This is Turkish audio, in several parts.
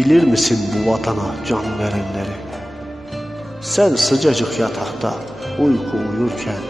Bilir misin bu vatana can verenleri? Sen sıcacık yatakta uyku uyurken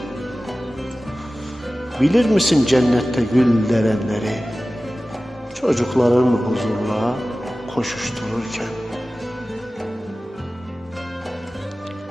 Bilir misin cennette gül derenleri? Çocukların huzurla koşuştururken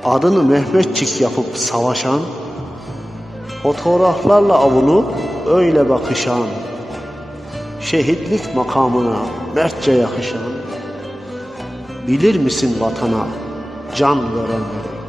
Adını Mehmetçik yapıp savaşan Fotoğraflarla avunup öyle bakışan Şehitlik makamına mertçe yakışan Bilir misin vatana can verenleri?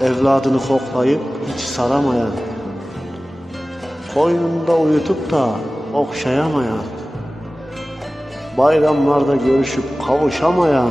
Evladını koklayıp hiç saramayan Koynunda uyutup da okşayamayan Bayramlarda görüşüp kavuşamayan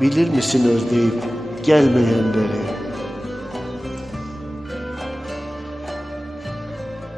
Bilir misin özleyip gelmeyenleri?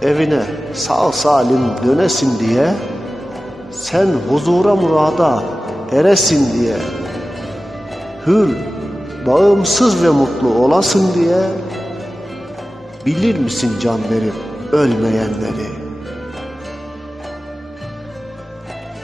Evine sağ salim dönesin diye sen huzura murada eresin diye hür, bağımsız ve mutlu olasın diye bilir misin can verip ölmeyenleri?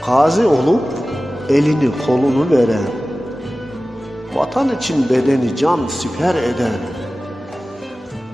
Gazi olup elini kolunu veren, vatan için bedeni can siper eden,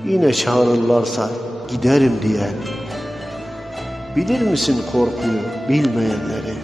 yine çağırırlarsa giderim diyen, bilir misin korkuyu bilmeyenleri?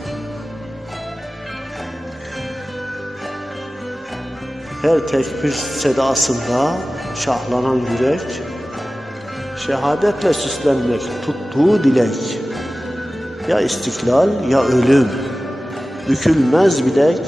Her tekbir sedasında şahlanan yürek, şehadetle süslenmek tuttuğu dilek, ya istiklal ya ölüm, bükülmez bilek,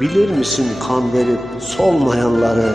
bilir misin kan verip solmayanları,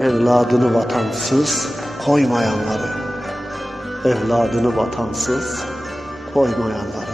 evladını vatansız koymayanları, evladını vatansız koymayanları.